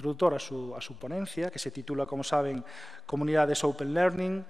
introductor a su, a su ponencia, que se titula, como saben, Comunidades Open Learning,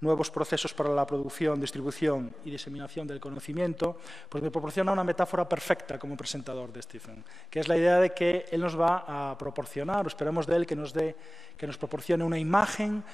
nuevos procesos para la producción, distribución y diseminación del conocimiento, pues me proporciona una metáfora perfecta como presentador de Stephen, que es la idea de que él nos va a proporcionar, o esperamos de él que nos, dé, que nos proporcione una imagen,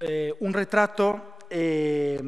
eh, un retrato eh,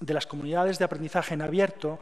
de las comunidades de aprendizaje en abierto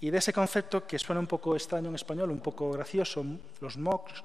y de ese concepto que suena un poco extraño en español, un poco gracioso, los MOOCs,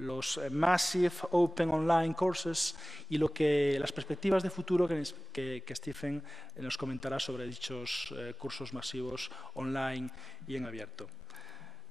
los eh, Massive Open Online Courses y lo que, las perspectivas de futuro que, Stephen nos comentará sobre dichos eh, cursos masivos online y en abierto.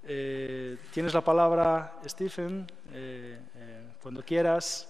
Eh, tienes la palabra, Stephen. Eh, eh, cuando quieras,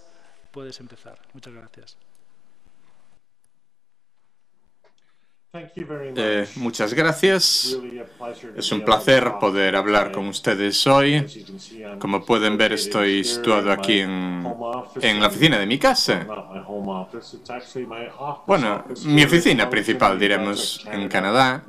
puedes empezar. Muchas gracias. Eh, muchas gracias. Es un placer poder hablar con ustedes hoy. Como pueden ver, estoy situado aquí en, en la oficina de mi casa. Bueno, mi oficina principal, diremos, en Canadá.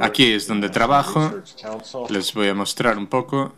Aquí es donde trabajo. Les voy a mostrar un poco.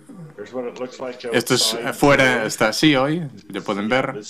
Esto es fuera, está así hoy, ya pueden ver.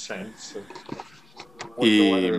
Y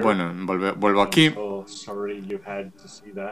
bueno, vuelvo aquí.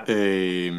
Eh,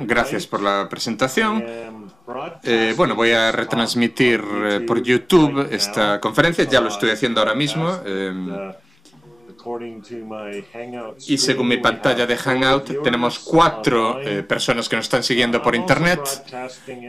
gracias por la presentación. Eh, bueno, voy a retransmitir eh, por YouTube esta conferencia, ya lo estoy haciendo ahora mismo. Y según mi pantalla de Hangout, tenemos cuatro eh, personas que nos están siguiendo por Internet.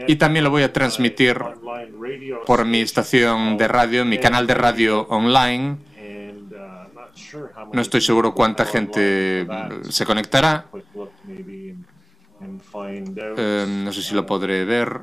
Y también lo voy a transmitir por mi estación de radio, mi canal de radio online. No estoy seguro cuánta gente se conectará. Eh, no sé si lo podré ver.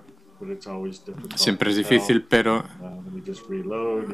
Siempre es difícil, pero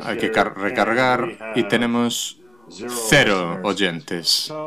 hay que recargar. Y tenemos Cero oyentes.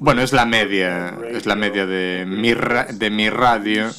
Bueno, es la media, es la media de mi, de mi radio.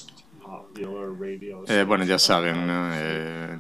Eh, bueno, ya saben eh,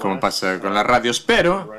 cómo pasa con las radios, pero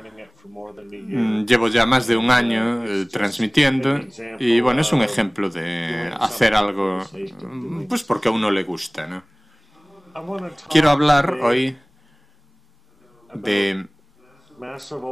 mm, llevo ya más de un año eh, transmitiendo y bueno, es un ejemplo de hacer algo pues porque a uno le gusta. ¿no? Quiero hablar hoy de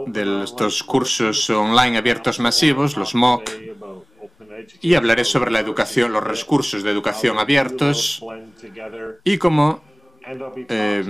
de estos cursos online abiertos masivos, los MOOC, y hablaré sobre la educación, los recursos de educación abiertos y cómo eh,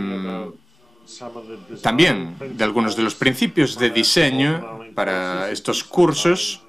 también de algunos de los principios de diseño para estos cursos,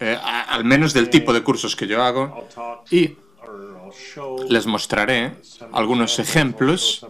eh, al menos del tipo de cursos que yo hago, y les mostraré algunos ejemplos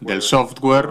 del software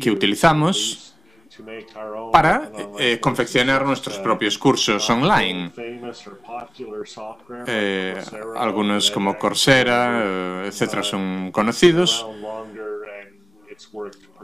que utilizamos para eh, confeccionar nuestros propios cursos online. Eh, algunos como Coursera, eh, etcétera, son conocidos.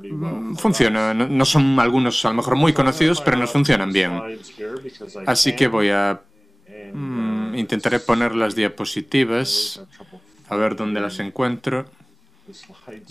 Mm, funciona, no son algunos a lo mejor muy conocidos, pero nos funcionan bien. Así que voy a... Mm, intentaré poner las diapositivas, a ver dónde las encuentro.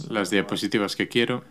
Las diapositivas que quiero.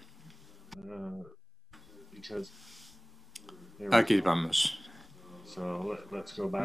Aquí vamos.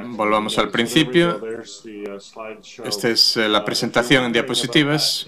Volvamos al principio. Esta es eh, la presentación en diapositivas.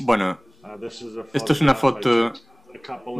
Bueno, esto es una foto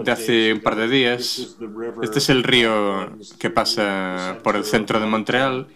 de hace un par de días. Este es el río que pasa por el centro de Montreal.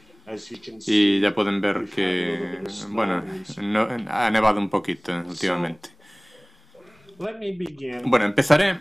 Y ya pueden ver que, bueno, ha nevado un poquito últimamente. Bueno, empezaré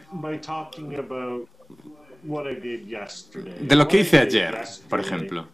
de lo que hice ayer, por ejemplo.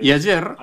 Y ayer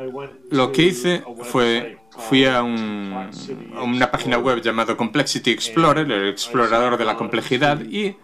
lo que hice fue, fui a, una página web llamada Complexity Explorer, el explorador de la complejidad, y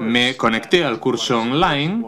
me conecté al curso online.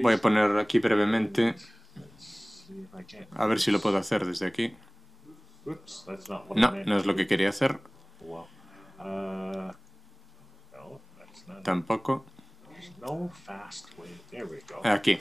Voy a poner aquí brevemente, a ver si lo puedo hacer desde aquí. No, no es lo que quería hacer. Uh, Tampoco. Aquí.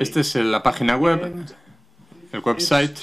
Esta es la página web, el website.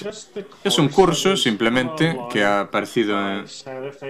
Es un curso simplemente que ha aparecido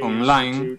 online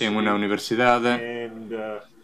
en una universidad. Uh,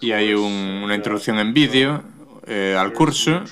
y hay una introducción en vídeo eh, al curso.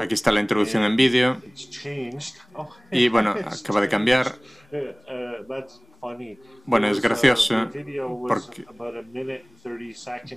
Aquí está la introducción en vídeo. Y bueno, acaba de cambiar. Bueno, es gracioso porque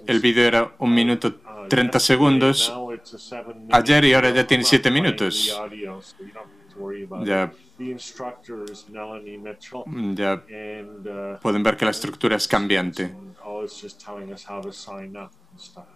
el vídeo era un minuto 30 segundos ayer y ahora ya tiene 7 minutos. Ya, ya pueden ver que la estructura es cambiante.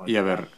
Y a ver,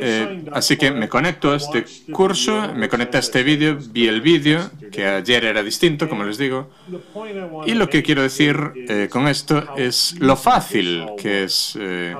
eh, así que me conecto a este curso, me conecto a este vídeo, vi el vídeo, que ayer era distinto, como les digo, y lo que quiero decir eh, con esto es lo fácil que es, eh,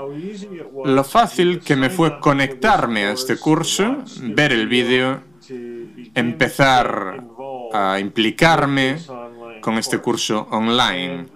lo fácil que me fue conectarme a este curso, ver el vídeo, empezar a implicarme con este curso online.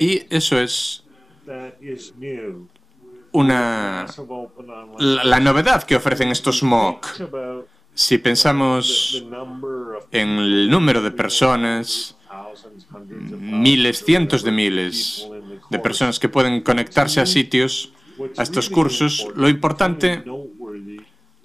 Y eso es una la, novedad que ofrecen estos MOOC. Si pensamos en el número de personas, miles, cientos de miles de personas que pueden conectarse a sitios, a estos cursos, lo importante,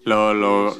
lo, lo,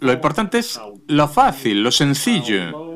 lo importante es lo fácil, lo sencillo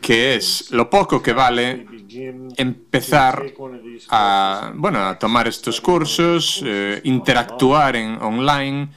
que es lo poco que vale empezar a, bueno, a tomar estos cursos, eh, interactuar en online.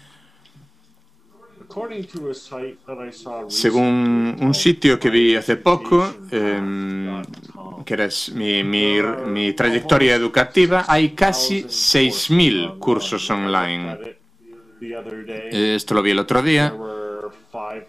Según un sitio que vi hace poco, em, que era mi, mi, mi trayectoria educativa, hay casi 6.000 cursos online. Esto lo vi el otro día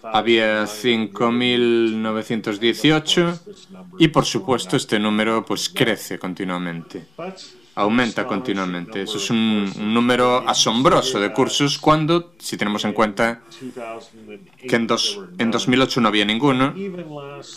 había 5.918 y por supuesto este número pues crece continuamente, aumenta continuamente. Eso es un, número asombroso de cursos cuando, si tenemos en cuenta que en, dos, en 2008 no había ninguno,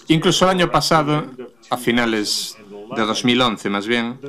incluso el año pasado, a finales de 2011 más bien,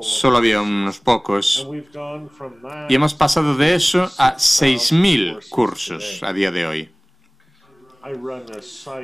solo había unos pocos. Y hemos pasado de eso a 6.000 cursos a día de hoy.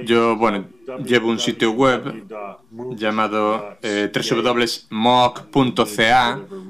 Yo, bueno, llevo un sitio web llamado eh,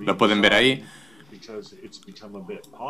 lo pueden ver ahí.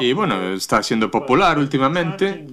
Y bueno, está siendo popular últimamente.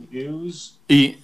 Y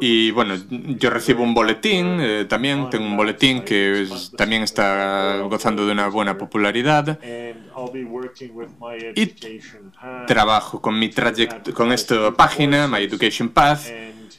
y bueno, yo recibo un boletín, eh, también tengo un boletín que también está gozando de una buena popularidad. Y trabajo con mi con esta página, My Education Path,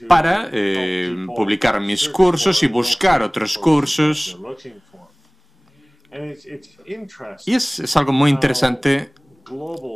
para eh, publicar mis cursos y buscar otros cursos. Y es, es algo muy interesante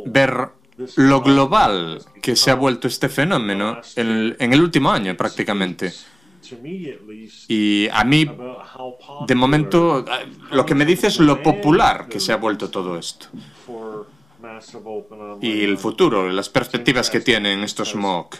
ver lo global que se ha vuelto este fenómeno en, el último año prácticamente. Y a mí, de momento, lo que me dice es lo popular que se ha vuelto todo esto. Y el futuro, las perspectivas que tienen estos MOOC.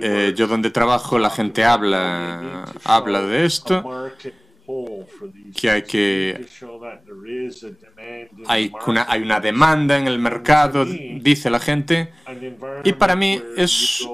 Eh, yo donde trabajo la gente habla, habla de esto que hay que hay una, hay una demanda en el mercado, dice la gente, y para mí es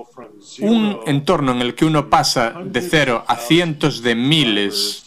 un entorno en el que uno pasa de cero a cientos de miles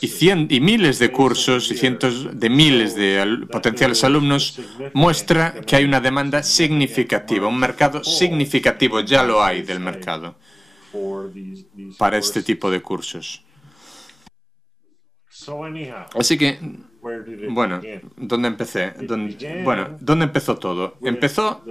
y, cien, y miles de cursos y cientos de miles de potenciales alumnos muestra que hay una demanda significativa, un mercado significativo, ya lo hay del mercado para este tipo de cursos. Así que, bueno, ¿dónde empecé? bueno, ¿dónde empezó todo? Empezó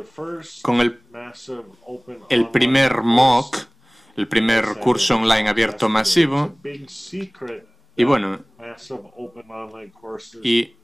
con el, el primer MOOC, el primer curso online abierto masivo, y bueno, y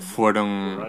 fueron,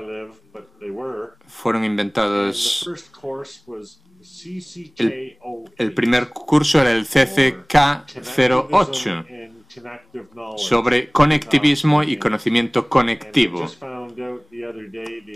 fueron inventados el, primer curso era el CCK08 sobre conectivismo y conocimiento conectivo.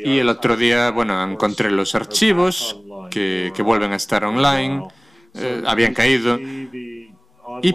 Y el otro día, bueno, encontré los archivos que, vuelven a estar online, eh, habían caído, y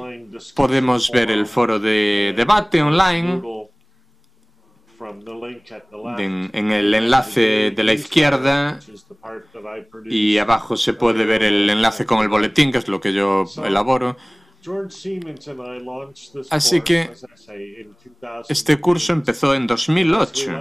podemos ver el foro de debate online en, el enlace de la izquierda y abajo se puede ver el enlace con el boletín, que es lo que yo elaboro. Así que este curso empezó en 2008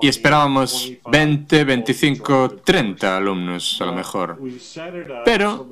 y esperábamos 20, 25, 30 alumnos a lo mejor. Pero,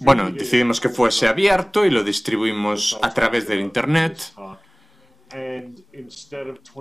bueno, decidimos que fuese abierto y lo distribuimos a través del Internet.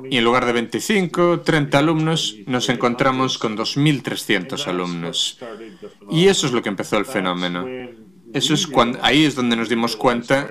Y en lugar de 25, 30 alumnos, nos encontramos con 2.300 alumnos. Y eso es lo que empezó el fenómeno. Eso es cuando, ahí es donde nos dimos cuenta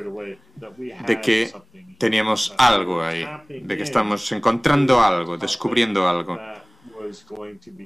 de que teníamos algo ahí, de que estamos encontrando algo, descubriendo algo,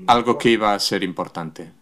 algo que iba a ser importante.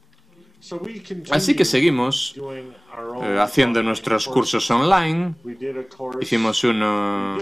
Así que seguimos eh, haciendo nuestros cursos online. Hicimos uno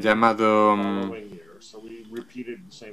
llamado... Mm,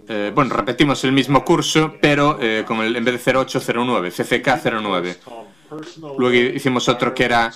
eh, bueno, repetimos el mismo curso, pero eh, con el, en vez de 0809, CCK 09. Luego hicimos otro que era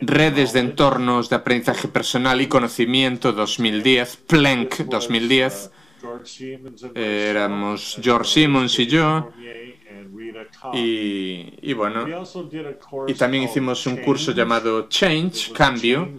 Redes de Entornos de Aprendizaje Personal y Conocimiento 2010, PLENC 2010. Éramos George Simmons y yo. Y, bueno, y también hicimos un curso llamado Change, Cambio,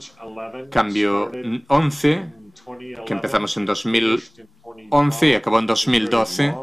Cambio 11, que empezamos en 2011 y acabó en 2012,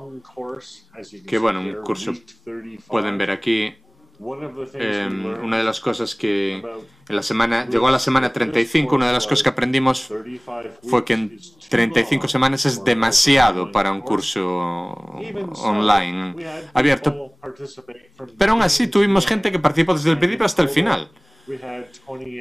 que bueno, un curso pueden ver aquí Em, una de las cosas que en la semana, llegó a la semana 35, una de las cosas que aprendimos fue que en 35 semanas es demasiado para un curso online abierto. Pero aún así tuvimos gente que participó desde el principio hasta el final.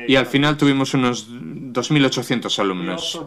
Y al final tuvimos unos 2.800 alumnos.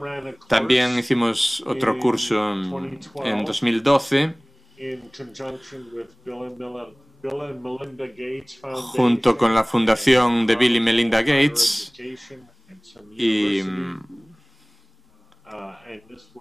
También hicimos otro curso en 2012 junto con la fundación de Bill y Melinda Gates y,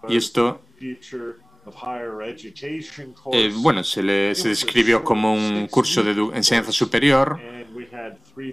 y esto eh, bueno, se, le, se describió como un curso de enseñanza superior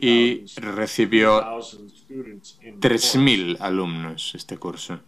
y recibió 3.000 alumnos este curso.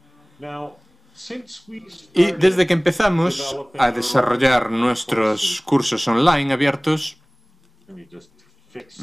Y desde que empezamos a desarrollar nuestros cursos online abiertos,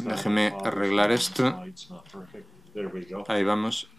déjeme arreglar esto. Ahí vamos.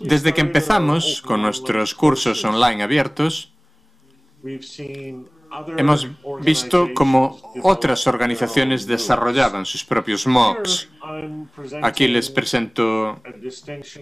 Desde que empezamos con nuestros cursos online abiertos, hemos visto cómo otras organizaciones desarrollaban sus propios MOOCs. Aquí les presento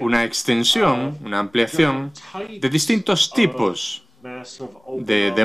una extensión, una ampliación de distintos tipos de, de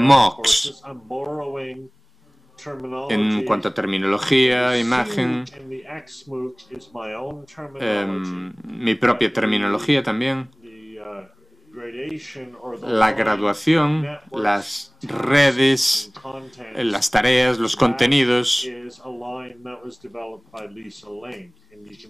en cuanto a terminología, imagen, em, mi propia terminología también la graduación, las redes, las tareas, los contenidos.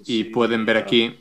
Y pueden ver aquí,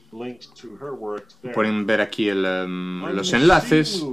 pueden ver aquí um, los enlaces.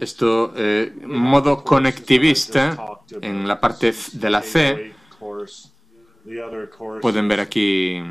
Esto, eh, modo conectivista, en la parte de la C, pueden ver aquí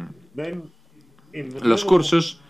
los cursos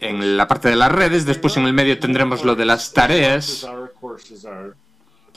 en la parte de las redes, después en el medio tendremos lo de las tareas.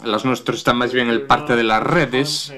Los nuestros están más bien en la parte de las redes.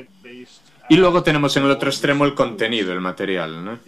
Y luego tenemos en el otro extremo el contenido, el material.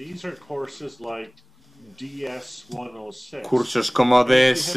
Cursos como DS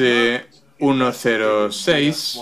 106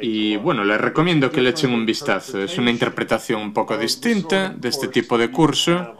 y bueno, les recomiendo que le echen un vistazo. Es una interpretación un poco distinta de este tipo de curso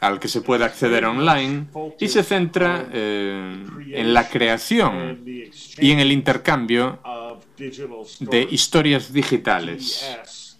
al que se puede acceder online y se centra eh, en la creación y en el intercambio de historias digitales.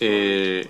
Eh,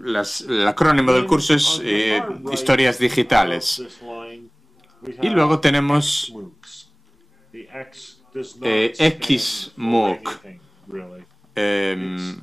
el acrónimo del curso es eh, Historias Digitales. Y luego tenemos eh, XMOOC, eh,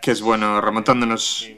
que es bueno, remontándonos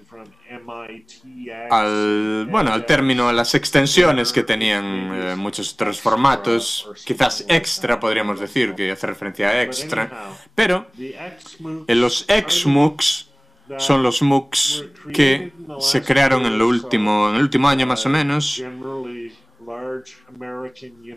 al, bueno, al término, a las extensiones que tenían eh, muchos otros formatos, quizás extra podríamos decir, que hace referencia a extra, pero en los XMOOCs son los MOOCs que se crearon en, lo último, en el último año más o menos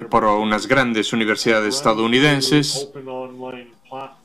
por unas grandes universidades estadounidenses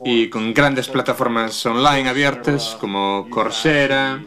y con grandes plataformas online abiertas como Coursera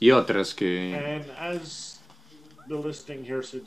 y otras que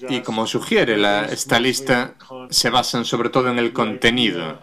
y como sugiere la, esta lista, se basan sobre todo en el contenido.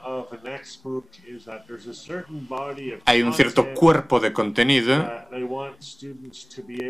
Hay un cierto cuerpo de contenido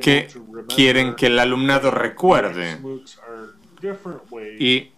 que quieren que el alumnado recuerde. y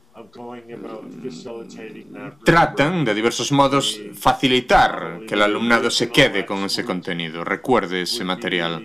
tratan de diversos modos facilitar que el alumnado se quede con ese contenido, recuerde ese material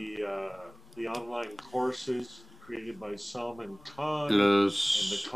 los,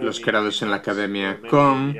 los creados en la Academia Khan,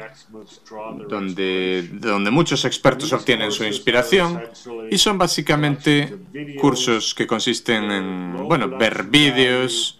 donde, donde muchos expertos obtienen su inspiración y son básicamente cursos que consisten en bueno, ver vídeos,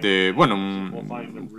de bueno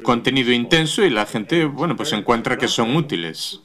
contenido intenso y la gente bueno pues encuentra que son útiles.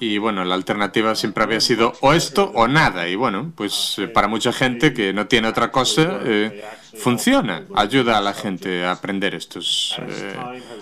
Y bueno la alternativa siempre había sido o esto o nada. Y bueno pues eh, para mucha gente que no tiene otra cosa eh, funciona ayuda a la gente a aprender estos eh,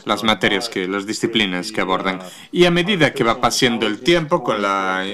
las materias que las disciplinas que abordan. Y a medida que va pasando el tiempo con la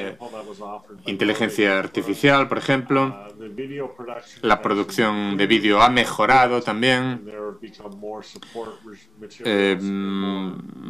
inteligencia artificial por ejemplo la producción de vídeo ha mejorado también. Eh,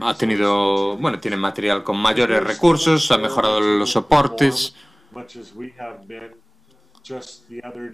ha tenido, bueno, tiene material con mayores recursos, ha mejorado los soportes.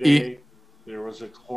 Y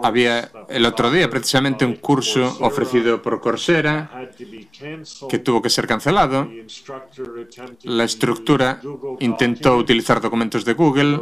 había el otro día precisamente un curso ofrecido por Coursera que tuvo que ser cancelado. La estructura intentó utilizar documentos de Google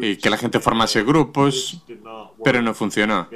y que la gente formase grupos, pero no funcionó.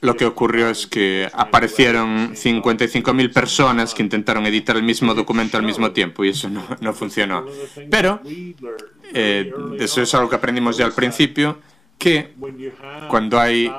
Lo que ocurrió es que aparecieron 55.000 personas que intentaron editar el mismo documento al mismo tiempo y eso no, no funcionó. Pero eh, eso es algo que aprendimos ya al principio, que cuando hay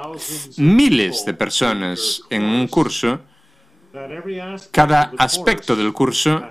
miles de personas en un curso, cada aspecto del curso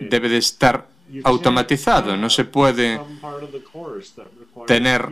debe de estar automatizado. No se puede tener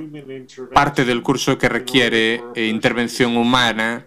parte del curso que requiere eh, intervención humana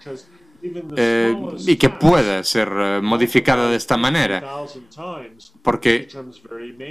eh, y que pueda ser eh, modificada de esta manera. Porque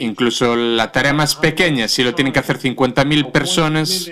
incluso la tarea más pequeña, si lo tienen que hacer 50.000 personas,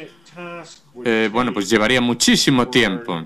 eh, bueno, pues llevaría muchísimo tiempo.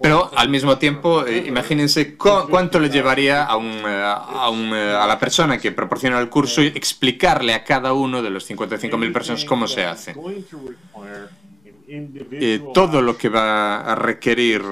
Pero al mismo tiempo, imagínense cuánto le llevaría a, un, a, la persona que proporciona el curso explicarle a cada uno de los 55.000 personas cómo se hace. Eh, todo lo que va a requerir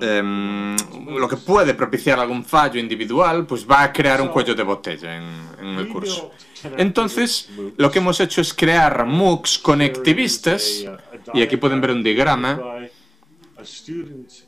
em, lo que puede propiciar algún fallo individual, pues va a crear un cuello de botella en, el curso. Entonces, lo que hemos hecho es crear MOOCs conectivistas, y aquí pueden ver un diagrama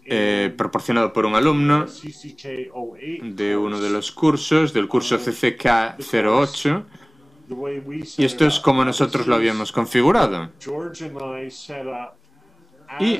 eh, proporcionado por un alumno de uno de los cursos, del curso CCK 08, y esto es como nosotros lo habíamos configurado. Y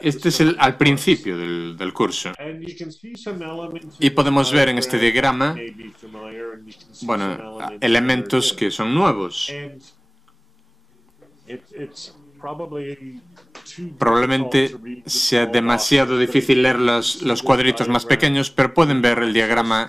este es el, al principio del, del, curso. Y podemos ver en este diagrama, bueno, elementos que son nuevos. Probablemente sea demasiado difícil leer los, los cuadritos más pequeños, pero pueden ver el diagrama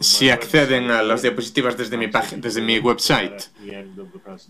si acceden a las diapositivas desde mi, desde mi website,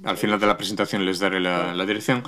al final de la presentación les daré la, dirección.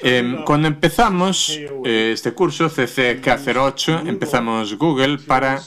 Em, cuando empezamos eh, este curso, CCK08, empezamos Google para,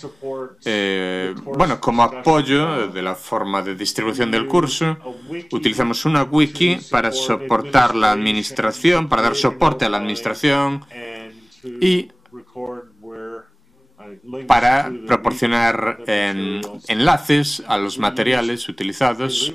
eh, bueno, como apoyo de la forma de distribución del curso, utilizamos una wiki para soportar la administración, para dar soporte a la administración y para proporcionar enlaces a los materiales utilizados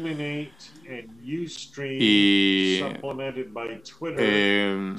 y eh,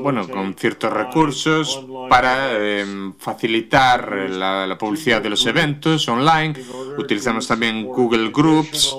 bueno, con ciertos recursos para eh, facilitar la, publicidad de los eventos online. Utilizamos también Google Groups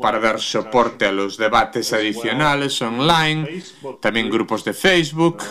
para dar soporte a los debates adicionales online, también grupos de Facebook,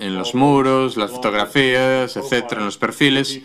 en los muros, las fotografías, etcétera, en los perfiles,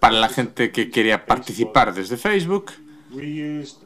para la gente que quería participar desde Facebook.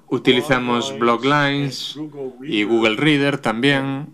Utilizamos Bloglines y Google Reader también.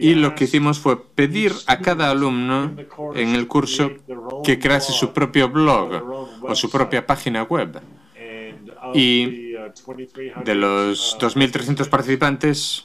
Y lo que hicimos fue pedir a cada alumno en el curso que crease su propio blog o su propia página web. Y de los 2.300 participantes,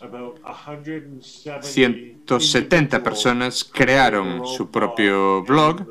170 personas crearon su propio blog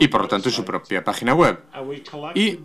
y por lo tanto su propia página web. Y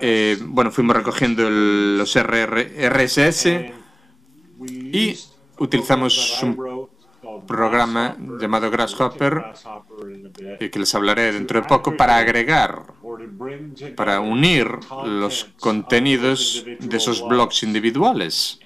eh, bueno, fuimos recogiendo los RSS y utilizamos un programa llamado Grasshopper, y que les hablaré dentro de poco, para agregar, para unir los contenidos de esos blogs individuales.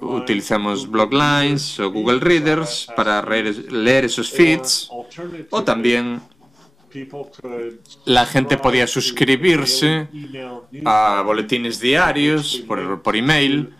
Utilizamos Bloglines o Google Readers para leer esos feeds o también la gente podía suscribirse a boletines diarios por, por email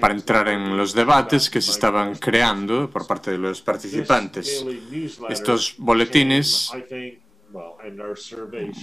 para entrar en los debates que se estaban creando por parte de los participantes. Estos boletines,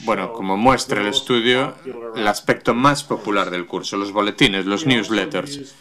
bueno, como muestra el estudio, el aspecto más popular del curso, los boletines, los newsletters.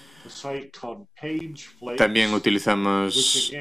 También utilizamos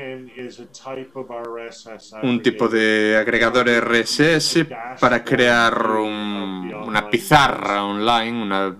un tipo de agregador RSS para crear una pizarra online una,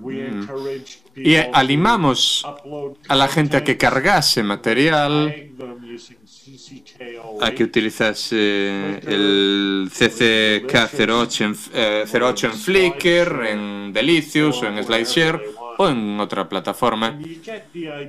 y animamos a la gente a que cargase material, a que utilizase el CCK08 en, 08 en Flickr, en Delicious o en SlideShare o en otra plataforma.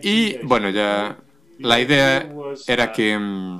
Y bueno, ya la idea era que mm,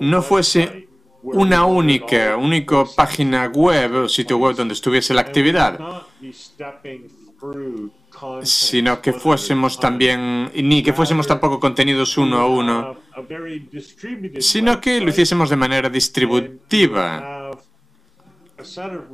no fuese una única, única página web o sitio web donde estuviese la actividad, sino que fuésemos también, ni que fuésemos tampoco contenidos uno a uno, sino que lo hiciésemos de manera distributiva.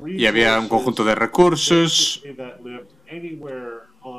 Y había un conjunto de recursos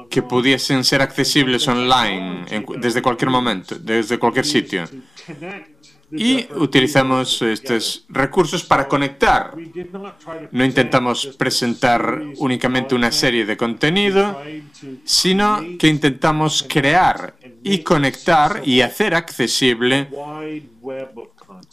que pudiesen ser accesibles online desde cualquier momento, desde cualquier sitio. Y utilizamos estos recursos para conectar. No intentamos presentar únicamente una serie de contenido, sino que intentamos crear y conectar y hacer accesible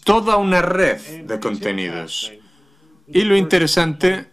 toda una red de contenidos. Y lo interesante,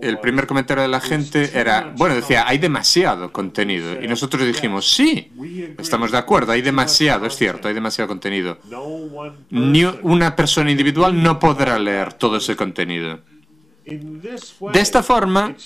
el primer comentario de la gente era, bueno, decía, hay demasiado contenido. Y nosotros dijimos, sí, estamos de acuerdo, hay demasiado, es cierto, hay demasiado contenido. Ni una persona individual no podrá leer todo ese contenido. De esta forma,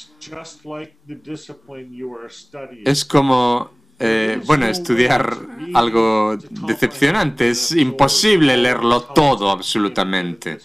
es como, eh, bueno, estudiar algo decepcionante. Es imposible leerlo todo absolutamente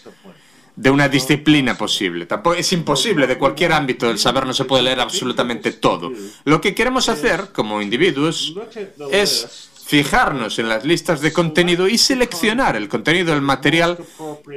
de una disciplina posible. Tampoco es imposible de cualquier ámbito del saber no se puede leer absolutamente todo. Lo que queremos hacer como individuos es fijarnos en las listas de contenido y seleccionar el contenido, el material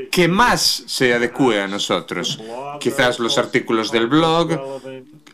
que más se adecue a nosotros. Quizás los artículos del blog,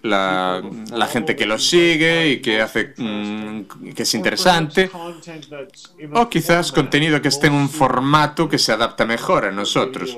la, gente que lo sigue y que hace mm, que es interesante, o quizás contenido que esté en un formato que se adapta mejor a nosotros.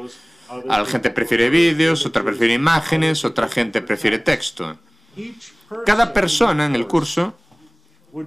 La gente prefiere vídeos, otra prefiere imágenes, otra gente prefiere texto. Cada persona en el curso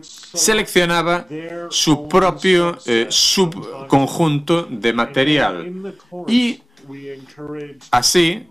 seleccionaba su propio eh, subconjunto de material y así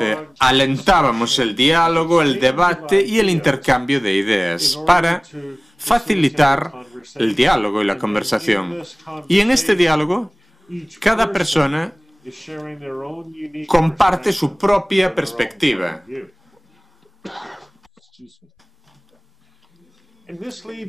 eh, alentábamos el diálogo, el debate y el intercambio de ideas para facilitar el diálogo y la conversación. Y en este diálogo, cada persona comparte su propia perspectiva.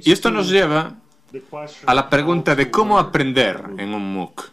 Y esto nos lleva a la pregunta de cómo aprender en un MOOC.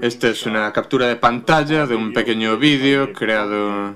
Esta es una captura de pantalla de un pequeño vídeo creado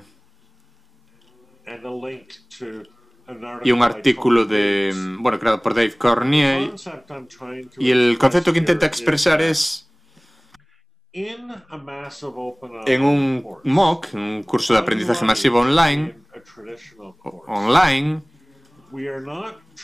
y un artículo de, bueno, creado por Dave Cornier. Y el concepto que intenta expresar es en un MOOC, un curso de aprendizaje masivo online, online,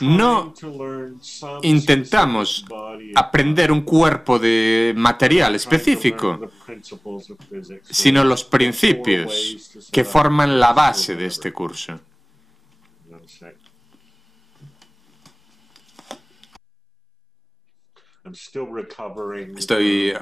no intentamos aprender un cuerpo de material específico, sino los principios que forman la base de este curso. Estoy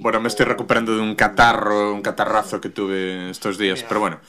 bueno, me estoy recuperando de un catarro, un catarrazo que tuve estos días, pero bueno.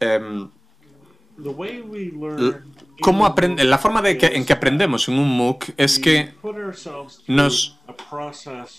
Em, ¿cómo aprende, la forma de que, en que aprendemos en un MOOC es que nos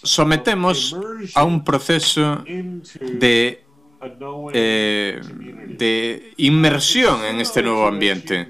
sometemos a un proceso de eh, de inmersión en este nuevo ambiente.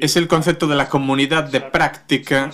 Es el concepto de la comunidad de práctica,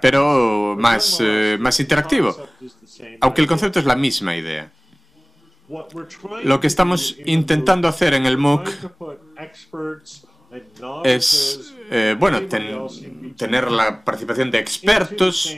pero más, eh, más interactivo, aunque el concepto es la misma idea. Lo que estamos intentando hacer en el MOOC es, eh, bueno, tener la participación de expertos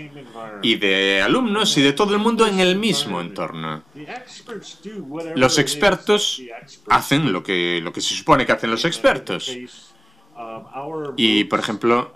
y de alumnos y de todo el mundo en el mismo entorno. Los expertos hacen lo que, lo que se supone que hacen los expertos. Y, por ejemplo,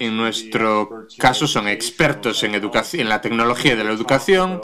en nuestro caso son expertos en, en la tecnología de la educación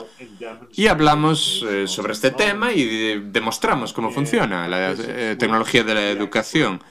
y hablamos eh, sobre este tema y demostramos cómo funciona la eh, tecnología de la educación.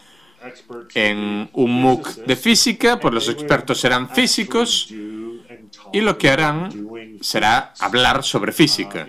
En un MOOC de física, pues los expertos serán físicos y lo que harán será hablar sobre física.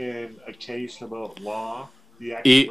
Y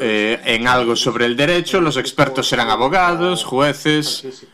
eh, en algo sobre el derecho, los expertos serán abogados, jueces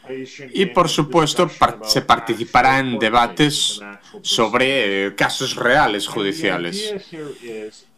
y, por supuesto, se participará en debates sobre eh, casos reales judiciales.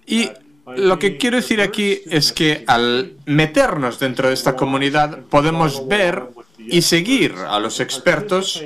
Y lo que quiero decir aquí es que al meternos dentro de esta comunidad podemos ver y seguir a los expertos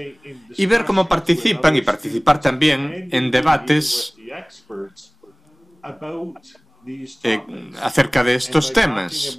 y ver cómo participan y participar también en debates eh, acerca de estos temas.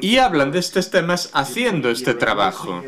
Y hablan de estos temas haciendo este trabajo,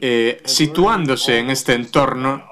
eh, situándose en este entorno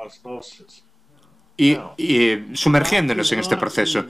y, sumergiéndonos en este proceso.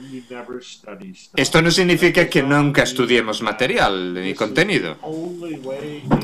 Esto no significa que nunca estudiemos material ni contenido,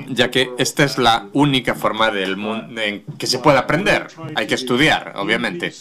ya que esta es la única forma del mundo en que se puede aprender. Hay que estudiar, obviamente.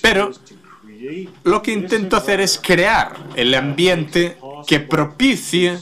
Pero lo que intento hacer es crear el ambiente que propicie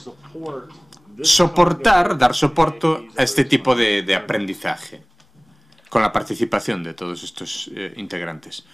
soportar, dar soporte a este tipo de, aprendizaje, con la participación de todos estos eh, integrantes.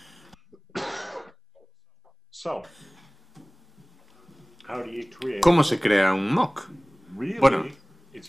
¿Cómo se crea un mock? Bueno,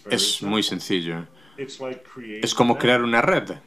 es muy sencillo. Es como crear una red.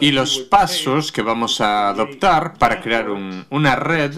Y los pasos que vamos a adoptar para crear una red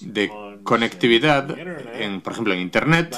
de conectividad, en, por ejemplo en Internet,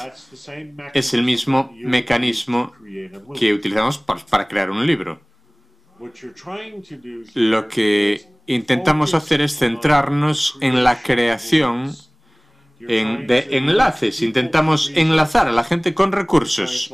es el mismo mecanismo que utilizamos para crear un libro. Lo que intentamos hacer es centrarnos en la creación de enlaces. Intentamos enlazar a la gente con recursos.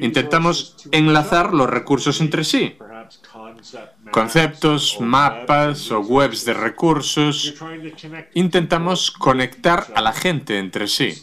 Intentamos enlazar los recursos entre sí. Conceptos, mapas o webs de recursos. Intentamos conectar a la gente entre sí.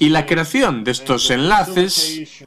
Y la creación de estos enlaces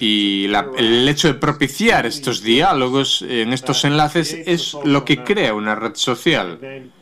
y el hecho de propiciar estos diálogos en estos enlaces es lo que crea una red social.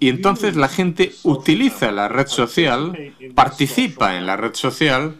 Y entonces la gente utiliza la red social, participa en la red social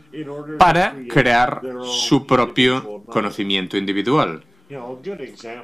para crear su propio conocimiento individual.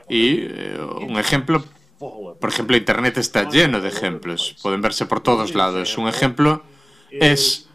Y eh, un ejemplo, por ejemplo, Internet está lleno de ejemplos, pueden verse por todos lados. Un ejemplo es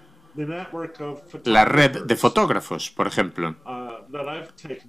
la red de fotógrafos, por ejemplo,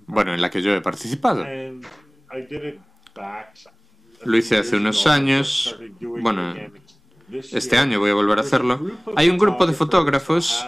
bueno, en la que yo he participado. lo hice hace unos años, bueno, este año voy a volver a hacerlo. Hay un grupo de fotógrafos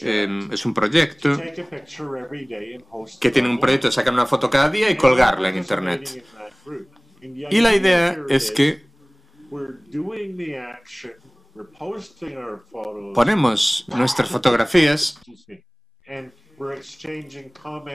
eh, es un proyecto que tiene un proyecto de sacar una foto cada día y colgarla en Internet. Y la idea es que ponemos nuestras fotografías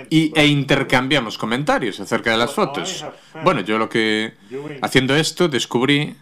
y, e intercambiamos comentarios acerca de las fotos. Bueno, yo lo que haciendo esto descubrí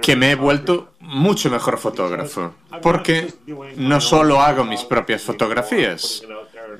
que me he vuelto mucho mejor fotógrafo, porque no solo hago mis propias fotografías,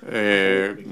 eh,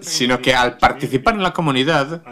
sino que al participar en la comunidad,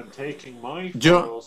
yo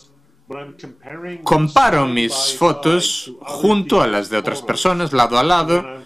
comparo mis fotos junto a las de otras personas, lado a lado,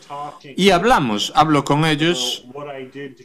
y hablamos, hablo con ellos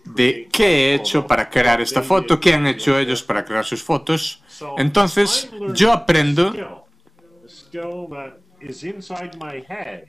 de qué he hecho para crear esta foto, qué han hecho ellos para crear sus fotos. Entonces, yo aprendo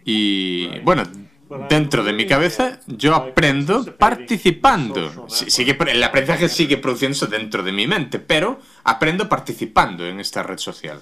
y, bueno, dentro de mi cabeza, yo aprendo participando. Sigue, el aprendizaje sigue produciéndose dentro de mi mente, pero aprendo participando en esta red social.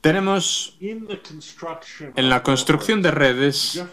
Tenemos en la construcción de redes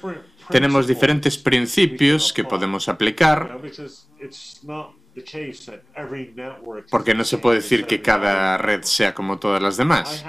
tenemos diferentes principios que podemos aplicar porque no se puede decir que cada red sea como todas las demás.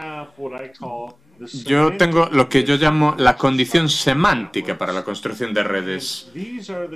Yo tengo lo que yo llamo la condición semántica para la construcción de redes.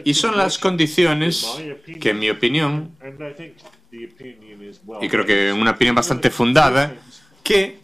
Y son las condiciones que, en mi opinión, y creo que una opinión bastante fundada, que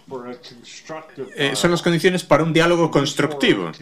eh, son las condiciones para un diálogo constructivo.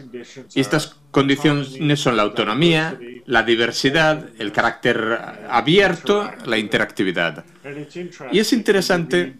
Y estas condiciones son la autonomía, la diversidad, el carácter abierto, la interactividad. Y es interesante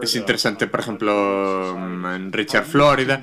es interesante, por ejemplo, en Richard Florida,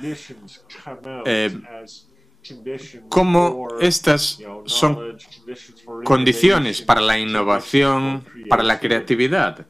eh, cómo estas son condiciones para la innovación, para la creatividad.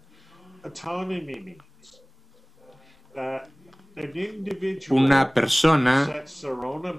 Una persona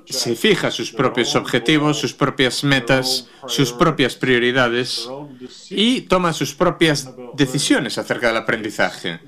se fija sus propios objetivos, sus propias metas, sus propias prioridades y toma sus propias decisiones acerca del aprendizaje.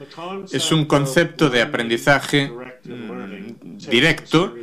Es un concepto de aprendizaje mm, directo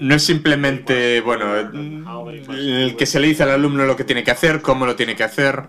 no es simplemente, bueno, el que se le dice al alumno lo que tiene que hacer, cómo lo tiene que hacer.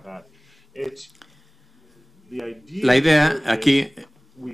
La idea aquí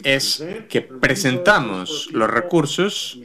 es que presentamos los recursos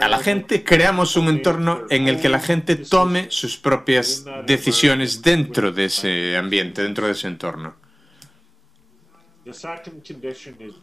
a la gente, creamos un entorno en el que la gente tome sus propias decisiones dentro de ese ambiente, dentro de ese entorno.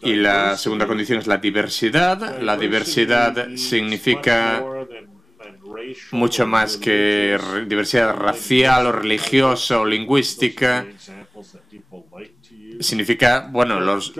Y la segunda condición es la diversidad. La diversidad significa mucho más que diversidad racial o religiosa o lingüística. Significa, bueno, los...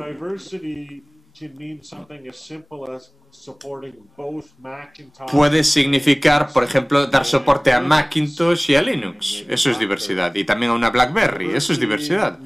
Puede significar, por ejemplo, dar soporte a Macintosh y a Linux. Eso es diversidad. Y también a una BlackBerry. Eso es diversidad.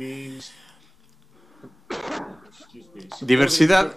Diversidad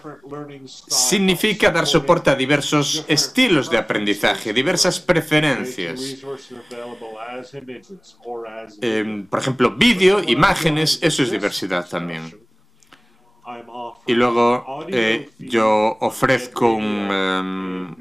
significa dar soporte a diversos estilos de aprendizaje, diversas preferencias. Em, por ejemplo, vídeo, imágenes, eso es diversidad también. Y luego eh, yo ofrezco un, em,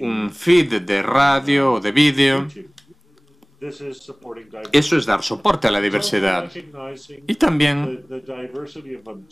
un feed de radio o de vídeo eso es dar soporte a la diversidad. Y también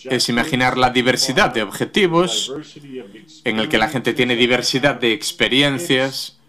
es imaginar la diversidad de objetivos en el que la gente tiene diversidad de experiencias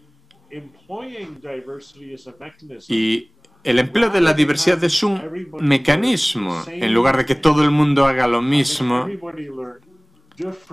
y el empleo de la diversidad es un mecanismo. En lugar de que todo el mundo haga lo mismo,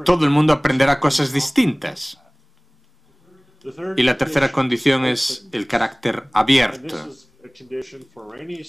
todo el mundo aprenderá cosas distintas. Y la tercera condición es el carácter abierto.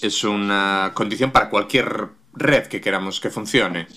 Es una condición para cualquier red que queramos que funcione.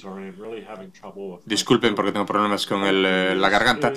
Disculpen porque tengo problemas con eh, la garganta.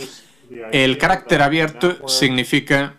El carácter abierto significa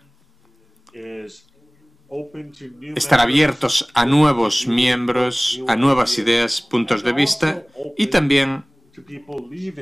estar abiertos a nuevos miembros, a nuevas ideas, puntos de vista y también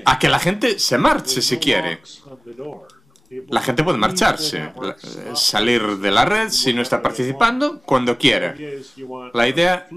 a que la gente se marche si quiere. La gente puede marcharse, salir de la red si no está participando cuando quiera. La idea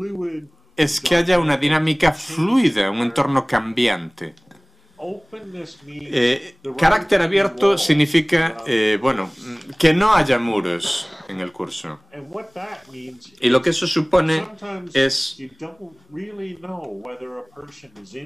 es que haya una dinámica fluida, un entorno cambiante. Eh, carácter abierto significa, eh, bueno, que no haya muros en el curso. Y lo que eso supone es,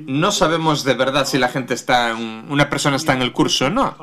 no sabemos de verdad si la gente está, una persona está en el curso o no.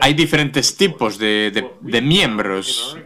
Hay diferentes tipos de, de, miembros.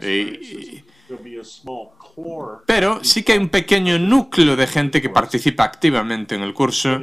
pero sí que hay un pequeño núcleo de gente que participa activamente en el curso,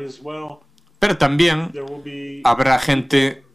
pero también habrá gente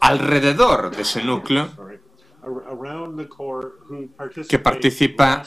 alrededor de ese núcleo que participa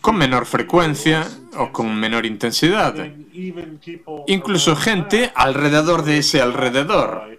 con menor frecuencia o con menor intensidad. Incluso gente alrededor de ese alrededor,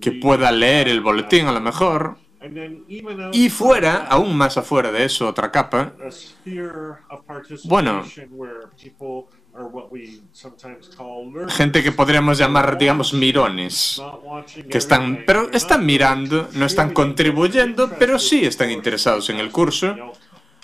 que pueda leer el boletín a lo mejor, y fuera, aún más afuera de eso, otra capa, bueno, gente que podríamos llamar, digamos, mirones, que están, pero están mirando, no están contribuyendo, pero sí están interesados en el curso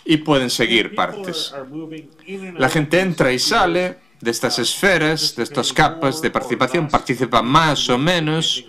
y pueden seguir partes. La gente entra y sale de estas esferas, de estas capas de participación, participa más o menos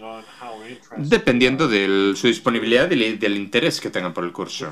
dependiendo de su disponibilidad y del interés que tengan por el curso.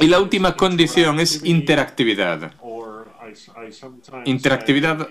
Y la última condición es interactividad. Interactividad,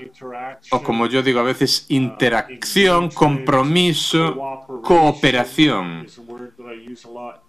o como yo digo a veces, interacción, compromiso, cooperación.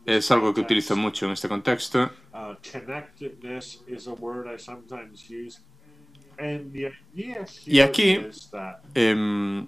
Es algo que utilizo mucho en este contexto. Y aquí, em,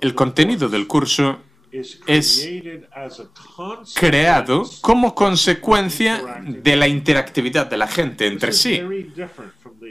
el contenido del curso es creado como consecuencia de la interactividad de la gente entre sí.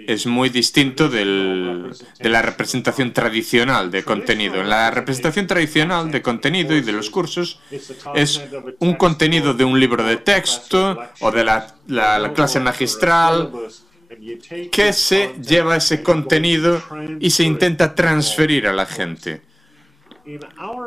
Es muy distinto de la representación tradicional de contenido. En la representación tradicional de contenido y de los cursos es un contenido de un libro de texto o de la clase magistral que se lleva ese contenido y se intenta transferir a la gente.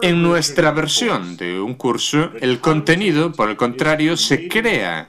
En nuestra versión de un curso, el contenido, por el contrario, se crea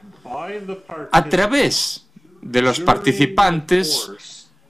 a través de los participantes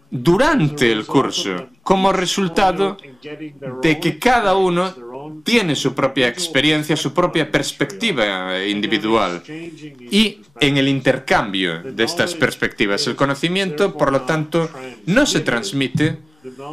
durante el curso, como resultado de que cada uno tiene su propia experiencia, su propia perspectiva individual. Y en el intercambio de estas perspectivas, el conocimiento, por lo tanto, no se transmite,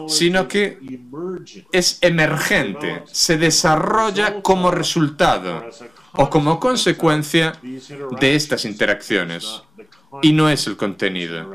sino que es emergente, se desarrolla como resultado o como consecuencia de estas interacciones, y no es el contenido.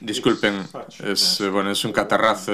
Disculpen, es, bueno, es un catarrazo.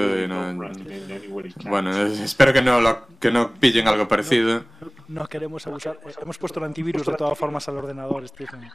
bueno, espero que no, lo, que no pillen algo parecido. No queremos abusar. Hemos puesto el antivirus de todas formas al ordenador, Stephen.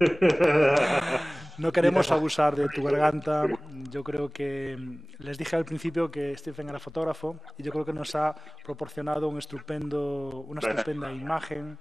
No queremos abusar de tu garganta. Yo creo que les dije al principio que Stephen era fotógrafo y yo creo que nos ha proporcionado un estupendo, una estupenda imagen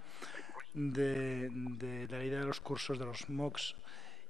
de, de la idea de los cursos de los MOOCs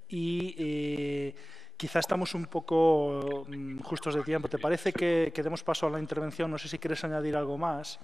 y eh, quizá estamos un poco mm, justos de tiempo. ¿Te parece que, demos paso a la intervención? No sé si quieres añadir algo más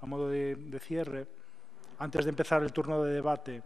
a modo de, cierre antes de empezar el turno de debate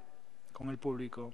con el público.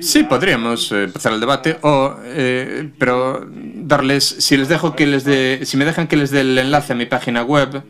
Sí, podríamos eh, empezar el debate, o, eh, pero darles, si les dejo que les dé, si me dejan que les dé el enlace a mi página web.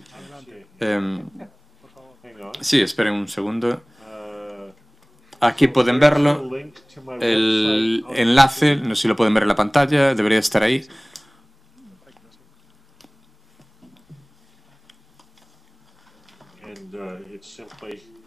Eh, sí, esperen un segundo. Aquí pueden verlo. El enlace, no sé si lo pueden ver en la pantalla, debería estar ahí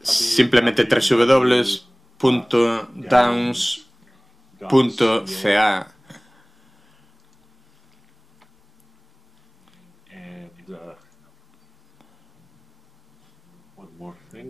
simplemente www.downs.ca.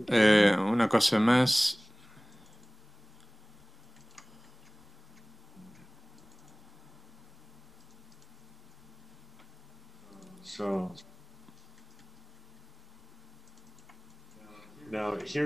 Eh, una cosa más.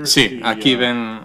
Sí, aquí uh, ven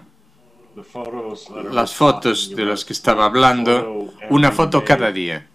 las fotos de las que estaba hablando, una foto cada día.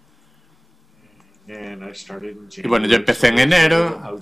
Y bueno, yo empecé en enero,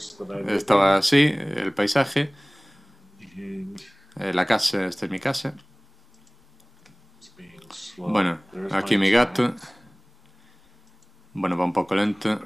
estaba así, el paisaje, eh, la casa, esta es mi casa. Bueno, aquí mi gato. Bueno, va un poco lento.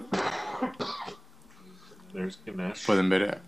Pueden ver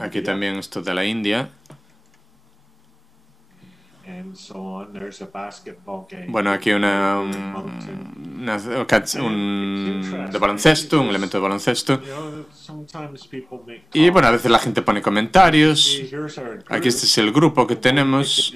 aquí también esto de la India. Bueno, aquí una, un, de baloncesto, un elemento de baloncesto. Y bueno, a veces la gente pone comentarios. Aquí este es el grupo que tenemos.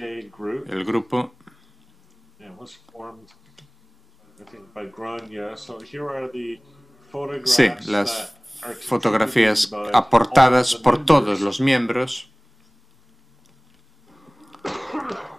El grupo. Sí, las fotografías aportadas por todos los miembros.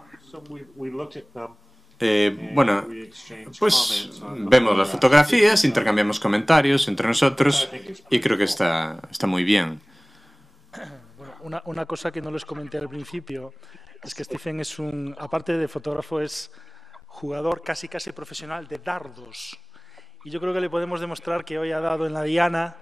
Eh, bueno, pues vemos las fotografías, intercambiamos comentarios entre nosotros y creo que está, está muy bien. Bueno, una, una cosa que no les comenté al principio es que Stephen es un, aparte de fotógrafo, es jugador casi casi profesional de dardos. Y yo creo que le podemos demostrar que hoy ha dado en la diana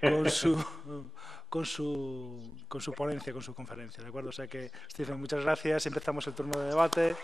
con su, con su, con su ponencia, con su conferencia. ¿De acuerdo? O sea que, Stephen, muchas gracias. Empezamos el turno de debate.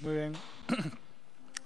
Muy bien.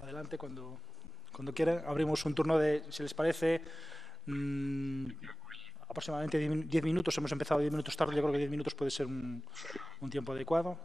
Adelante cuando, cuando quieran. Abrimos un turno de, si les parece, mmm, aproximadamente 10 minutos. Hemos empezado 10 minutos tarde. Yo creo que 10 minutos puede ser un, un tiempo adecuado.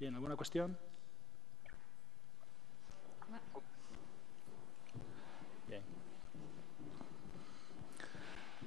Bien, ¿alguna cuestión?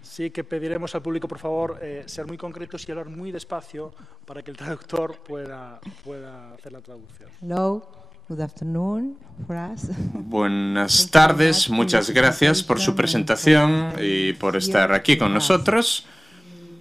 Sí que pediremos al público, por favor, eh, ser muy concretos y hablar muy despacio para que el traductor pueda, pueda hacer la traducción. Hello. Good afternoon for us. Buenas tardes, muchas gracias por su presentación y por estar aquí con nosotros.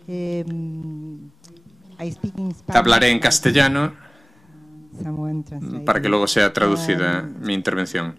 Em, Hablaré en castellano para que luego sea traducida um, mi intervención.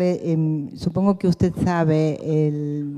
Em, supongo que usted sabe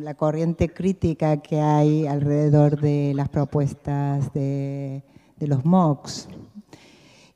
la corriente crítica que hay alrededor de las propuestas de, los MOOCs.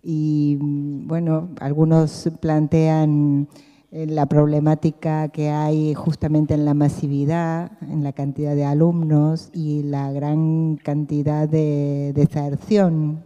Y bueno, algunos plantean eh, la problemática que hay justamente en la masividad, en la cantidad de alumnos y la gran cantidad de deserción,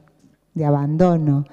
de abandono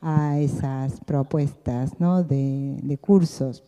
a esas propuestas de cursos.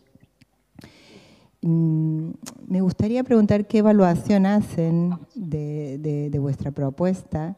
Mm, me gustaría preguntar qué evaluación hacen de, vuestra propuesta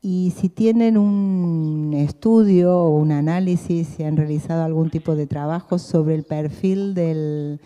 y si tienen un estudio o un análisis, si han realizado algún tipo de trabajo sobre el perfil del,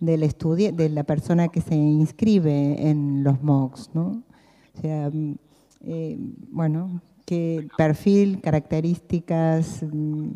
de la persona que se inscribe en los MOOCs, ¿no? O sea, mm, eh, bueno, qué perfil, características, mm,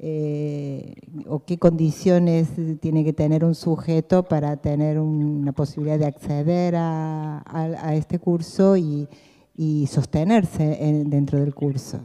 eh, o qué condiciones tiene que tener un sujeto para tener una posibilidad de acceder a, este curso y, sostenerse dentro del curso.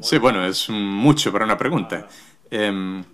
Sí, bueno, es mucho para una pregunta. Em,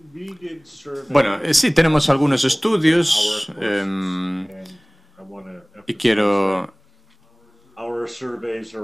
bueno, eh, sí, tenemos algunos estudios em, y quiero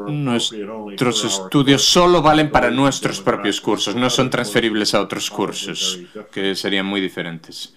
Nuestros estudios solo valen para nuestros propios cursos, no son transferibles a otros cursos, que serían muy diferentes.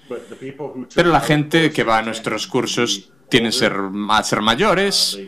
Pero la gente que va a nuestros cursos tiene ser, a ser mayores,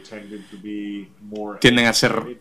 tienden a ser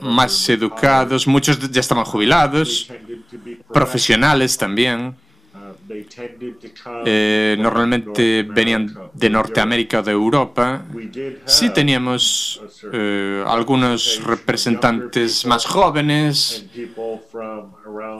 más educados, muchos ya estaban jubilados, profesionales también. Eh, normalmente venían de Norteamérica o de Europa. Sí teníamos eh, algunos representantes más jóvenes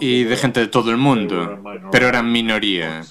y de gente de todo el mundo, pero eran minoría.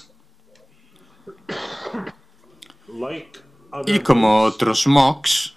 Y como otros MOOCs,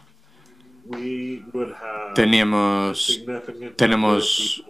teníamos, tenemos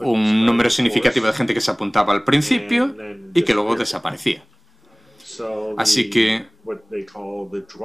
un número significativo de gente que se apuntaba al principio y que luego desaparecía. Así que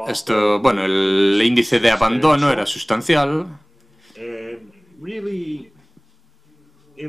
esto, bueno, el índice de abandono era sustancial.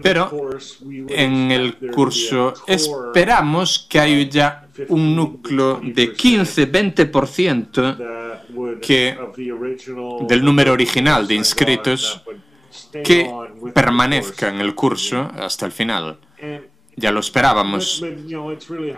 Pero en el curso esperamos que haya un núcleo de 15-20% que del número original de inscritos que permanezca en el curso hasta el final. Ya lo esperábamos.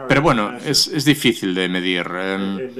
Pero bueno, es, es difícil de medir, eh,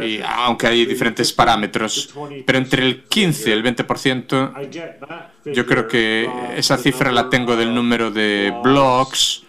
y, aunque hay diferentes parámetros. Pero entre el 15 y el 20%, yo creo que esa cifra la tengo del número de blogs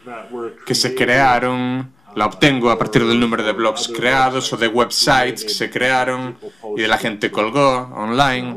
que se crearon. La obtengo a partir del número de blogs creados o de websites que se crearon y de la gente colgó online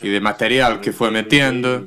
y de material que fue metiendo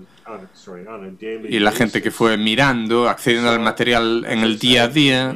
y la gente que fue mirando, accediendo al material en el día a día.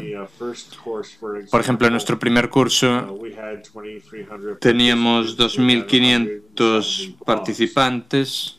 Por ejemplo, en nuestro primer curso teníamos 2.500 participantes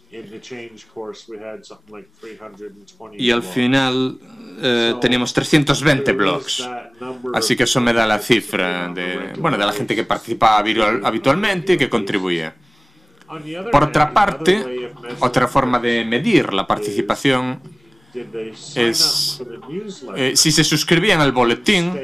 y al final eh, teníamos 320 blogs. Así que eso me da la cifra de, bueno, de la gente que participa habitualmente y que contribuye. Por otra parte, otra forma de medir la participación es eh, si se suscribían al boletín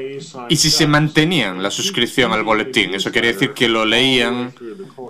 y si se mantenían la suscripción al boletín. Eso quiere decir que lo leían,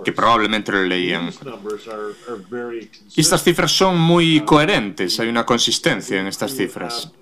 que probablemente lo leían. Y estas cifras son muy coherentes, hay una consistencia en estas cifras.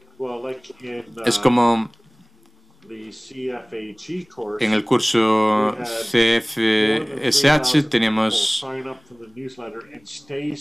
Es como en el curso CFSH teníamos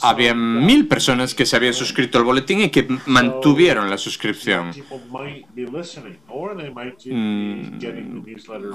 había mil personas que se habían suscrito al boletín y que mantuvieron la suscripción. Mm,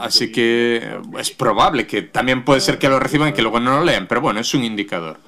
así que es probable que también puede ser que lo reciban y que luego no lo lean, pero bueno, es un indicador.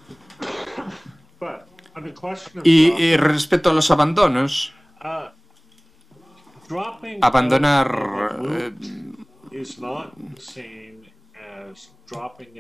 Y, y respecto a los abandonos, abandonar eh,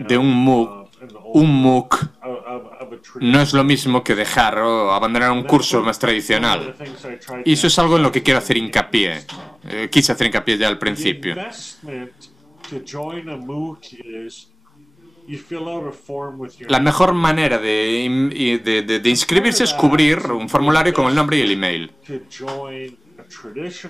de un MOOC, un MOOC no es lo mismo que dejar o abandonar un curso más tradicional. Y eso es algo en lo que quiero hacer hincapié. Eh, quise hacer hincapié ya al principio. La mejor manera de, de, de inscribirse es cubrir un formulario con el nombre y el email.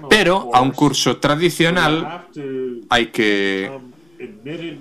Pero a un curso tradicional hay que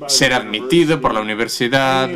ser admitido por la universidad,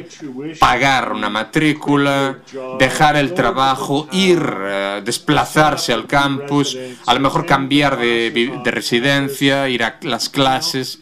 pagar una matrícula, dejar el trabajo, ir, eh, desplazarse al campus, a lo mejor cambiar de, de residencia, ir a las clases.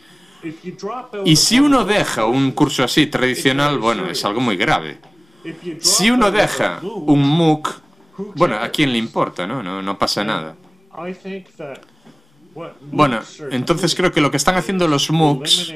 Y si uno deja un curso así tradicional, bueno, es algo muy grave. Si uno deja un MOOC, bueno, ¿a quién le importa? No, no, no pasa nada. Bueno, entonces creo que lo que están haciendo los MOOCs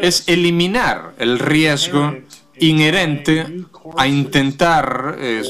es eliminar el riesgo inherente a intentar eh,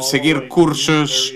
seguir cursos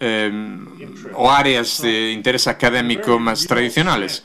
em, o áreas de interés académico más tradicionales.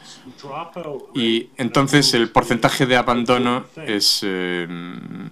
Y entonces el porcentaje de abandono es... Em,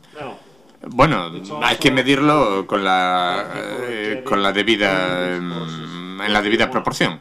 bueno, hay que medirlo con la, eh, con la debida... Em, en la debida proporción.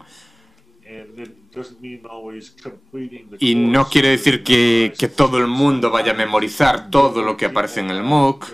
Y no quiere decir que, que, todo el mundo vaya a memorizar todo lo que aparece en el MOOC.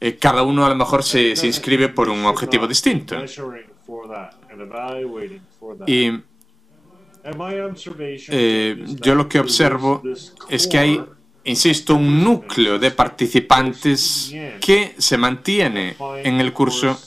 Eh, cada uno a lo mejor se, se inscribe por un objetivo distinto. Y eh, yo lo que observo es que hay, insisto, un núcleo de participantes que se mantiene en el curso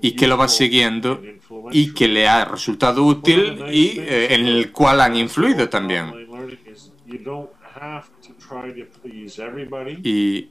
y que lo va siguiendo y que le ha resultado útil y eh, en el cual han influido también. Y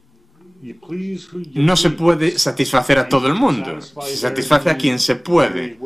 no se puede satisfacer a todo el mundo, se satisface a quien se puede.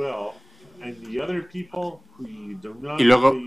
Y luego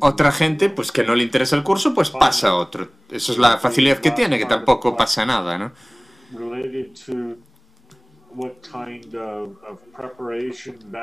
otra gente, pues que no le interesa el curso, pues pasa a otro. Eso es la facilidad que tiene, que tampoco pasa nada, ¿no?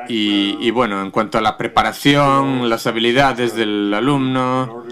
Y, bueno, en cuanto a la preparación, las habilidades del alumno,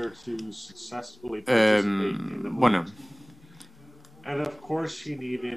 em, bueno,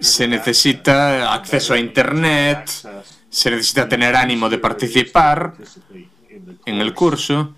se necesita acceso a Internet, se necesita tener ánimo de participar en el curso.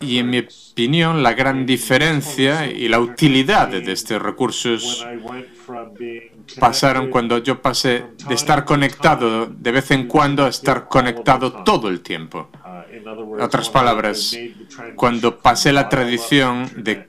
Y en mi opinión, la gran diferencia y la utilidad de estos recursos pasaron cuando yo pasé de estar conectado de vez en cuando a estar conectado todo el tiempo. En otras palabras, cuando pasé la tradición de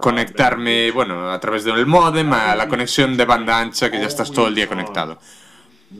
conectarme, bueno, a través del modem a la conexión de banda ancha que ya estás todo el día conectado.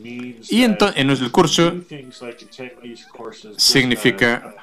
Y en el curso significa,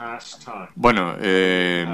bueno, eh,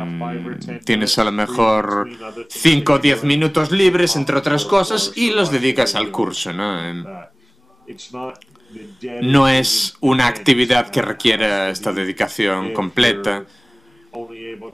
tienes a lo mejor 5 o 10 minutos libres, entre otras cosas, y los dedicas al curso, ¿no? No es una actividad que requiera esta dedicación completa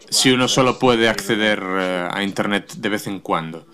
si uno solo puede acceder eh, a Internet de vez en cuando.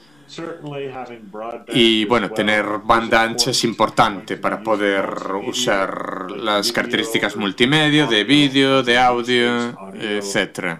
Y bueno, tener banda ancha es importante para poder usar las características multimedia, de vídeo, de audio, etc.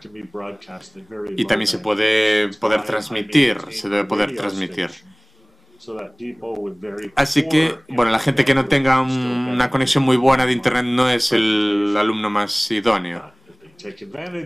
Y también se puede poder transmitir, se debe poder transmitir. Así que, bueno, la gente que no tenga una conexión muy buena de Internet no es el alumno más idóneo,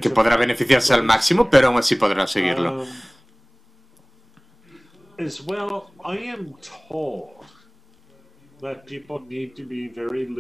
que podrá beneficiarse al máximo, pero aún así podrá seguirlo.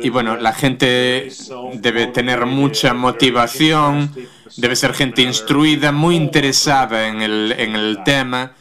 Y bueno, la gente debe tener mucha motivación, debe ser gente instruida, muy interesada en el, en el tema.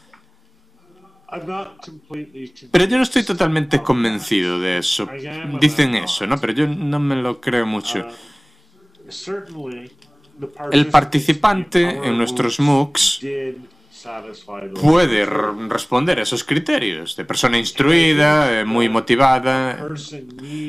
Pero yo no estoy totalmente convencido de eso. Dicen eso, ¿no? Pero yo no me lo creo mucho. El participante en nuestros MOOCs puede responder a esos criterios de persona instruida, eh, muy motivada,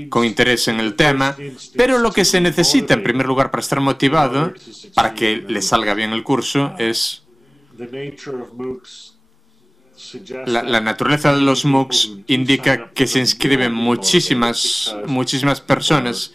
con interés en el tema, pero lo que se necesita en primer lugar para estar motivado, para que le salga bien el curso, es la, la, naturaleza de los MOOCs indica que se inscriben muchísimas, muchísimas personas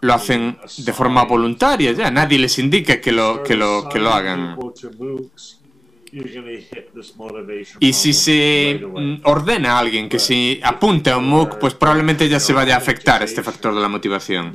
lo hacen de forma voluntaria, ya nadie les indica que lo, que lo, que lo hagan. Y si se ordena a alguien que se apunte a un MOOC, pues probablemente ya se vaya a afectar este factor de la motivación.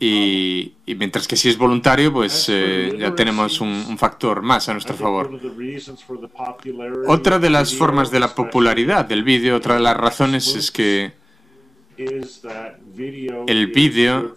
Y, mientras que si es voluntario, pues eh, ya tenemos un, un, factor más a nuestro favor. Otra de las formas de la popularidad del vídeo, otra de las razones es que el vídeo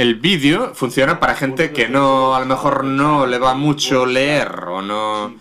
el vídeo funciona para gente que no a lo mejor no le va mucho leer o no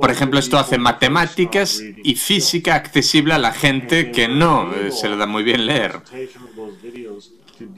por ejemplo, esto hace matemáticas y física accesible a la gente que no eh, se le da muy bien leer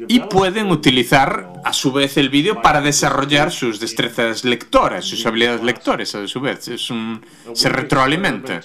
y pueden utilizar a su vez el vídeo para desarrollar sus destrezas lectoras, sus habilidades lectores a su vez. Es un, se retroalimenta.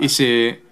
Y se,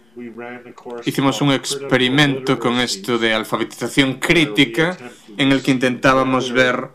hicimos un experimento con esto de alfabetización crítica en el que intentábamos ver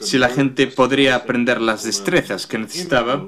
si la gente podría aprender las destrezas que necesitaba.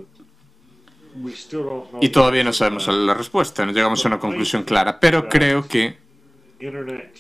Y todavía no sabemos la respuesta, no llegamos a una conclusión clara, pero creo que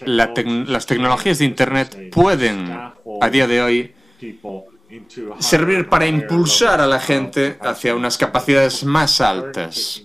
las tecnologías de Internet pueden, a día de hoy, servir para impulsar a la gente hacia unas capacidades más altas.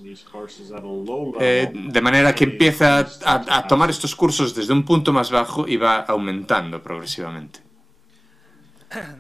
Eh, de manera que empieza a, tomar estos cursos desde un punto más bajo y va aumentando progresivamente.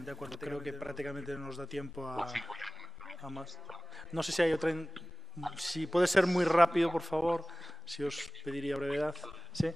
De acuerdo, creo que prácticamente no nos da tiempo a, a más. No sé si hay otra... Si puede ser muy rápido, por favor, si os pediría brevedad. ¿Sí?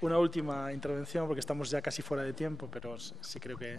Una, última intervención, porque estamos ya casi fuera de tiempo, pero sí creo que...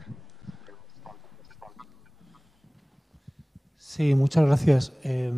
Sí, muchas gracias. Eh,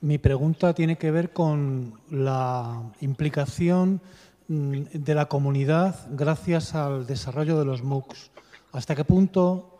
mi pregunta tiene que ver con la implicación mm, de la comunidad gracias al desarrollo de los MOOCs. ¿Hasta qué punto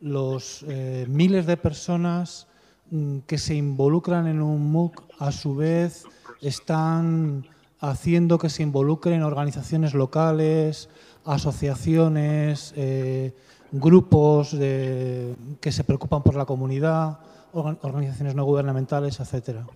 los eh, miles de personas mm, que se involucran en un MOOC a su vez están haciendo que se involucren organizaciones locales, asociaciones, eh, grupos que se preocupan por la comunidad, organizaciones no gubernamentales, etcétera.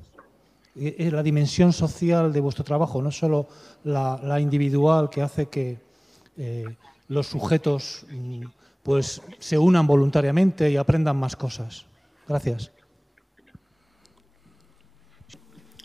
Es la dimensión social de vuestro trabajo, no solo la, individual que hace que eh, los sujetos mm, pues, se unan voluntariamente y aprendan más cosas. Gracias.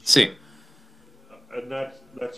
Sí.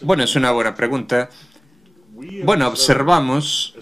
Bueno, es una buena pregunta. Bueno, observamos,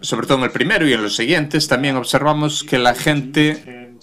sobre todo en el primero y en los siguientes, también observamos que la gente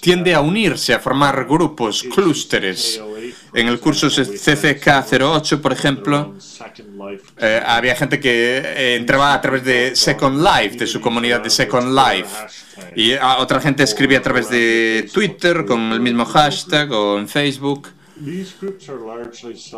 tiende a unirse, a formar grupos, clústeres. En el curso CCK08, por ejemplo, eh, había gente que eh, entraba a través de Second Life, de su comunidad de Second Life. Y otra gente escribía a través de Twitter con el mismo hashtag o en Facebook.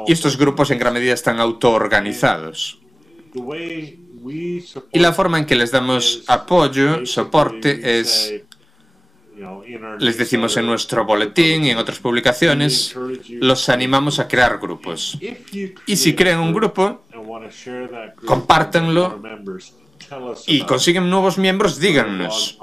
Y estos grupos en gran medida están autoorganizados. Y la forma en que les damos apoyo, soporte, es les decimos en nuestro boletín y en otras publicaciones, los animamos a crear grupos. Y si crean un grupo, compártanlo y consiguen nuevos miembros, díganos.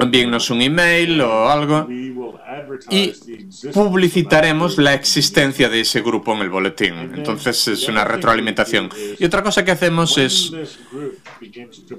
Envíennos un email o algo y publicitaremos la existencia de ese grupo en el boletín. Entonces es una retroalimentación. Y otra cosa que hacemos es,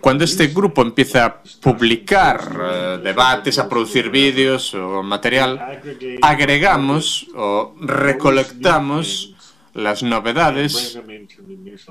cuando este grupo empieza a publicar eh, debates, a producir vídeos o material, agregamos o recolectamos las novedades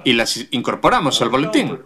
y las incorporamos al boletín.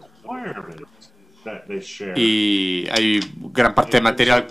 Y hay gran parte de material,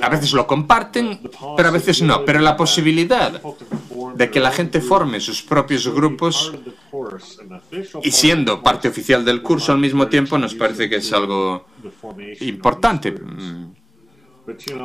a veces lo comparten, pero a veces no. Pero la posibilidad de que la gente forme sus propios grupos y siendo parte oficial del curso al mismo tiempo nos parece que es algo importante.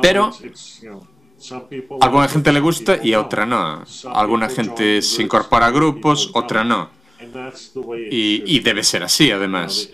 Pero a alguna gente le gusta y a otra no. alguna gente se incorpora a grupos, otra no. Y, debe ser así, además.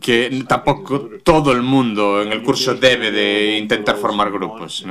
Que tampoco todo el mundo en el curso debe de intentar formar grupos.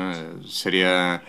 Sería...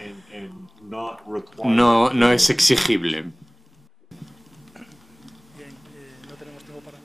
No, no es exigible.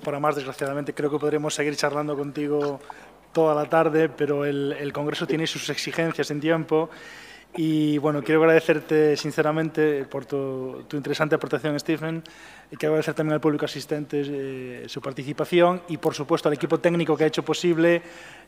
Para más, desgraciadamente. Creo que podremos seguir charlando contigo toda la tarde, pero el, Congreso tiene sus exigencias en tiempo. Y bueno, quiero agradecerte sinceramente por tu, interesante aportación, Stephen, y quiero agradecer también al público asistente eh, su participación y, por supuesto, al equipo técnico que ha hecho posible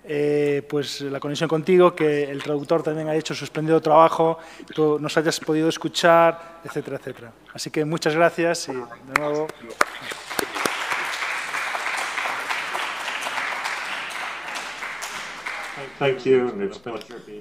eh, pues, la conexión contigo, que el traductor también ha hecho su espléndido trabajo, tú nos hayas podido escuchar, etcétera, etcétera. Así que muchas gracias y, de nuevo...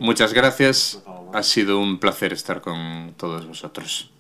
Muchas gracias. Ha sido un placer estar con todos vosotros.